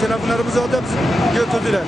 Fenerimizi aldı hepsini götürdüler.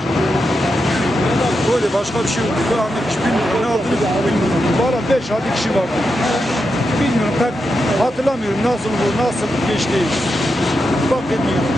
Böyle başka bir şey yok. Ben hiç bilmiyorum. Ne olduğunu bilmiyorum. Valla 5 6 kişi vardı. Bilmiyorum pek hatırlamıyorum nasıl bu, nasıl geçti. Bak bilmiyorum.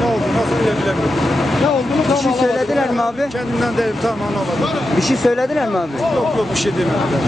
Ne oldu, nasıl bile bilemiyorum. Ne olduğunu tam Bir şey anlamadım. söylediler mi abi? Kendimden değilim tam anlamadım. Bir şey söylediler mi abi? Yok yok bir şey demediler.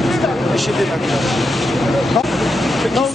Bir şey demediler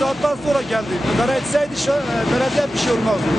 saatten sonra geldi. Ben etseydi şu an e, belediye bir şey olmazdı.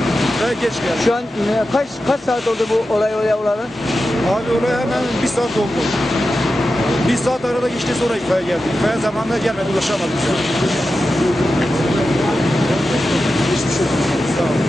Ve geç geldi. Şu an e, kaç kaç saat oldu bu olay olay olalı? Abi olay hemen bir saat oldu. Bir saat arada geçti sonra itfaiye geldi. İtfaiye zamanında gelmedi ulaşamadık. Hiçbir şey yok. Sağ olun.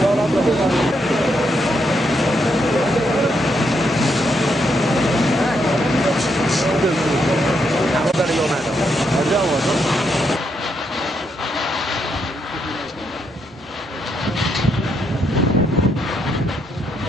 Sağ olun.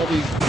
all these